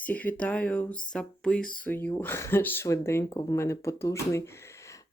Всіх вітаю, записую швиденько. В мене потужний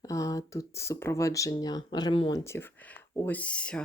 а, тут супроводження ремонтів. Ось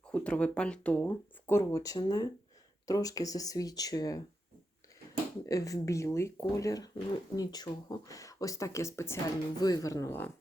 хутрове пальто вкорочене, трошки засвічує в білий колір. Ну, нічого. Ось так я спеціально вивернула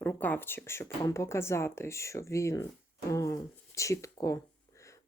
рукавчик, щоб вам показати, що він а, чітко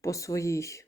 по своїй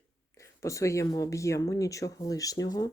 по своєму об'єму, нічого лишнього.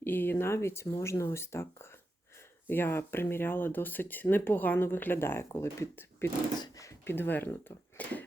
І навіть можна ось так, я приміряла, досить непогано виглядає, коли під, під, підвернуто.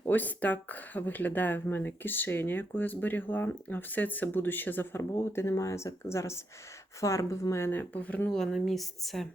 Ось так виглядає в мене кишеня, яку я зберігла. Все це буду ще зафарбовувати, немає зараз фарби в мене. Повернула на місце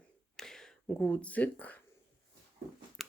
гудзик.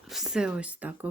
Все ось так.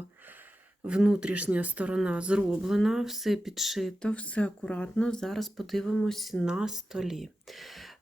Внутрішня сторона зроблена, все підшито, все акуратно. Зараз подивимось на столі.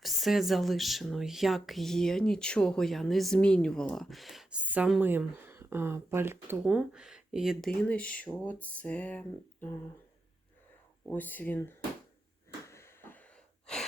Все залишено, як є, нічого я не змінювала з самим пальто. Єдине, що це ось він.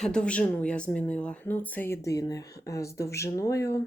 Довжину я змінила. Ну, це єдине. З довжиною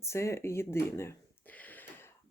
це єдине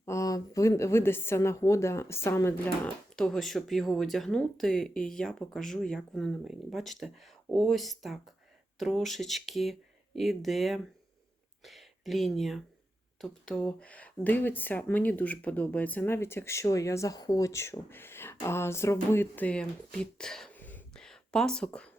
видасться нагода саме для того, щоб його одягнути, і я покажу, як воно на мені. Бачите, ось так трошечки іде лінія. Тобто, дивиться, мені дуже подобається. Навіть якщо я захочу а, зробити під пасок,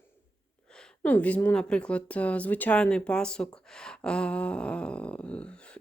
Ну, Візьму, наприклад, е, звичайний пасок а,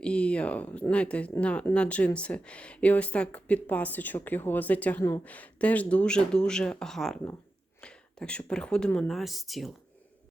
і, е, знаєте, на на джинси. І ось так під пасочок його затягну. Теж дуже-дуже гарно. Так що переходимо на стіл.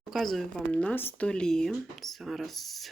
Показую вам на столі. Зараз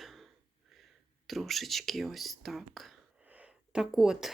трошечки ось так. Так от,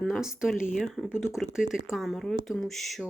на столі буду крутити камерою, тому що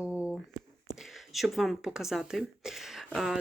щоб вам показати.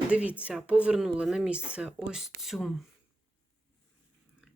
Дивіться, повернула на місце ось цю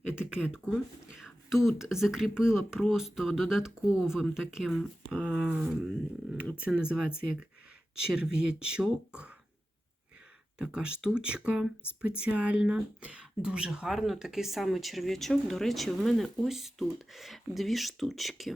етикетку. Тут закріпила просто додатковим таким, це називається як черв'ячок. Така штучка спеціальна. Дуже гарно. Такий самий черв'ячок, до речі, в мене ось тут дві штучки.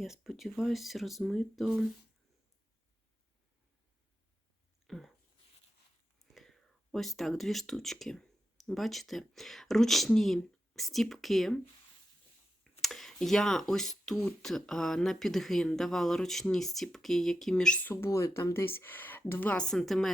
Я сподіваюся, розмито. Ось так, дві штучки. Бачите? Ручні стіпки. Я ось тут на підгин давала ручні стіпки, які між собою там десь 2 см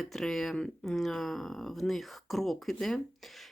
в них крок іде.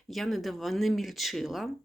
Я не давала, не мільчила.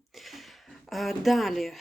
Далі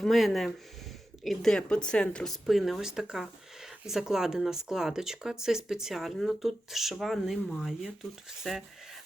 в мене Іде по центру спини ось така закладена складочка. Це спеціально, тут шва немає, тут все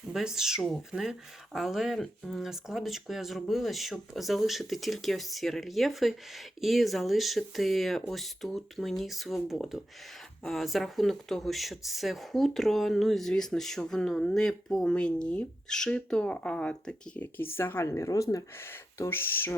безшовне. Але складочку я зробила, щоб залишити тільки ось ці рельєфи і залишити ось тут мені свободу. За рахунок того, що це хутро, ну і звісно, що воно не по мені шито, а такий якийсь загальний розмір. Тож,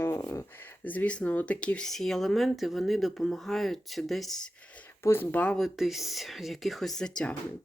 звісно, такі всі елементи вони допомагають десь позбавитись якихось затягнень.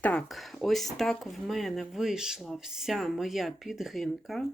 Так, ось так в мене вийшла вся моя підгинка.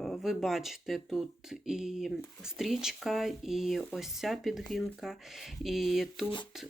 Ви бачите, тут і стрічка, і ось ця підгинка, і тут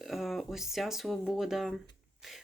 ось ця свобода.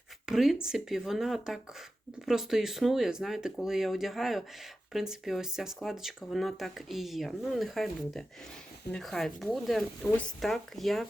В принципі, вона так просто існує. Знаєте, коли я одягаю, в принципі, ось ця складочка, вона так і є. Ну, нехай буде. Нехай буде. Ось так я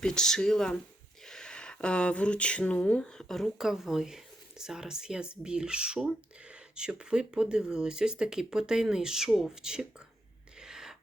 підшила вручну рукави. Зараз я збільшу щоб ви подивились. Ось такий потайний шовчик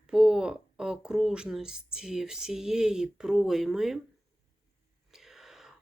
по окружності всієї пройми.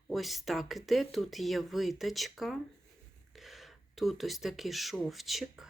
Ось так іде. Тут є виточка, тут ось такий шовчик.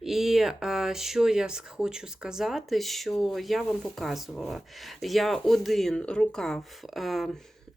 І а, що я хочу сказати, що я вам показувала. Я один рукав а,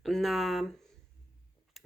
на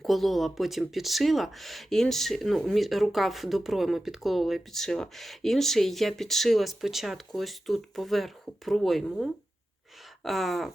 колола, потім підшила, інший, ну, рукав до пройми підколола і підшила. Інший я підшила спочатку ось тут поверху пройму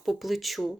по плечу.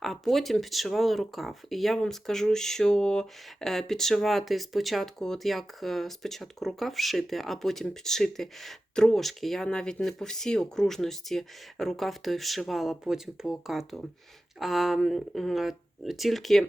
а потім підшивала рукав. І я вам скажу, що е, підшивати спочатку, от як е, спочатку рукав шити, а потім підшити трошки. Я навіть не по всій окружності рукав той вшивала потім по окату. А тільки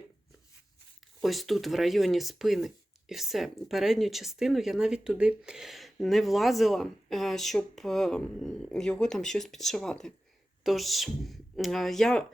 ось тут, в районі спини. І все. Передню частину я навіть туди не влазила, е, щоб е, його там щось підшивати. Тож е, я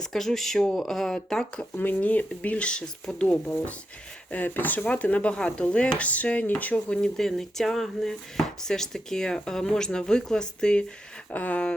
скажу, що е, так мені більше сподобалось. Е, Підшивати набагато легше, нічого ніде не тягне. Все ж таки е, можна викласти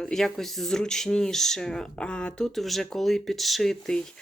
якось зручніше. А тут вже коли підшитий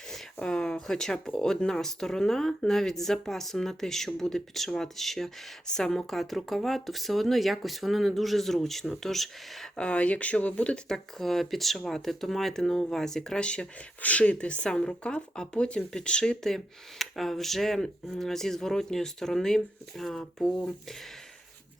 хоча б одна сторона, навіть з запасом на те, що буде підшивати ще самокат рукава, то все одно якось воно не дуже зручно. Тож, якщо ви будете так підшивати, то майте на увазі краще вшити сам рукав, а потім підшити е, вже зі зворотньої сторони е, по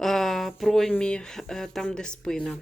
е, проймі, там, де спина.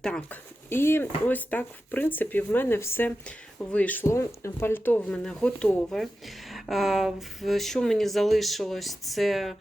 Так, і ось так, в принципі, в мене все вийшло. Пальто в мене готове. Що мені залишилось, це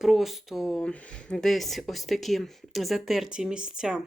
просто десь ось такі затерті місця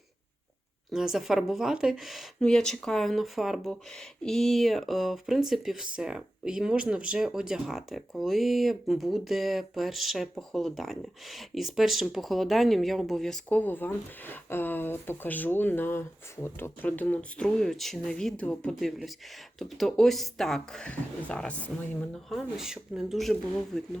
зафарбувати. Ну, я чекаю на фарбу. І, е, в принципі, все. І можна вже одягати, коли буде перше похолодання. І з першим похолоданням я обов'язково вам е, покажу на фото, продемонструю чи на відео подивлюсь. Тобто, ось так зараз моїми ногами, щоб не дуже було видно.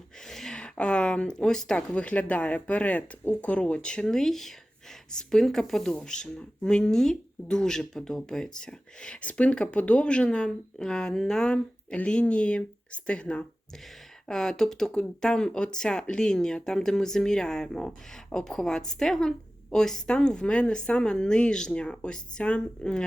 Ось так виглядає перед укорочений. Спинка подовжена. Мені дуже подобається. Спинка подовжена на лінії стегна. Тобто там оця лінія, там, де ми заміряємо обхват стегон, ось там в мене сама нижня ось ця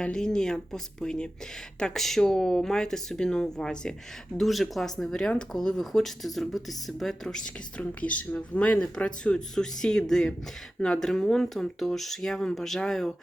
лінія по спині. Так що майте собі на увазі. Дуже класний варіант, коли ви хочете зробити себе трошечки стрункішими. В мене працюють сусіди над ремонтом, тож я вам бажаю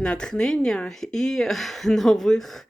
натхнення і нових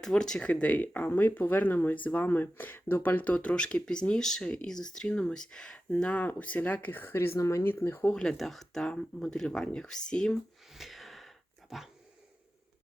творчих ідей. А ми повернемось з вами до пальто трошки пізніше і зустрінемось на усіляких різноманітних оглядах та моделюваннях. Всім